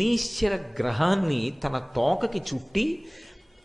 శనీశ్వర గ్రహాన్ని తన తోకకి చుట్టి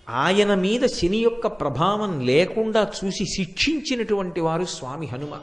ఆయన మీద శని యొక్క ప్రభావం లేకుండా చూసి శిక్షించినటువంటి వారు స్వామి హనుమ.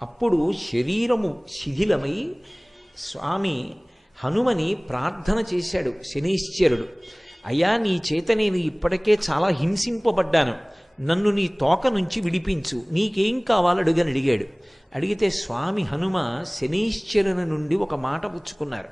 అప్పుడు శరీరము శిథిలమై స్వామి హనుమని ప్రార్థన చేశాడు శనీశ్వరుడు. అయ్యా నీ చేత నేను ఇప్పటికే చాలా హింసింపబడ్డాను. నన్ను నీ తోక నుంచి విడిపించు. నీకేం కావాలో అడుగని అడిగాడు. అడిగితే స్వామి హనుమ శనీశ్వరుని నుండి ఒక మాట పుచ్చుకున్నారు.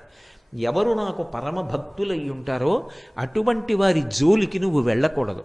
ఎవరు నాకు పరమ భక్తులై ఉంటారో అటువంటి వారి జోలికి నువ్వు వెళ్ళకూడదు.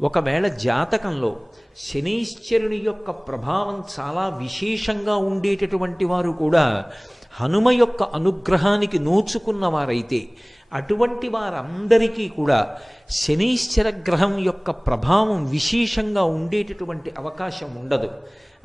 ఒకవేళ జాతకంలో శనీశ్వరుని యొక్క ప్రభావం చాలా విశేషంగా ఉండేటటువంటి వారు కూడా హనుమ యొక్క అనుగ్రహానికి నోచుకున్న వారైతే అటువంటి వారందరికీ కూడా శనీశ్వర గ్రహం యొక్క ప్రభావం విశేషంగా ఉండేటటువంటి అవకాశం ఉండదు.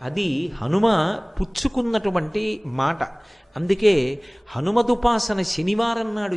అది హనుమ పుచ్చుకున్నటువంటి మాట. అందుకే హనుమదుపాసన శనివారం నాడు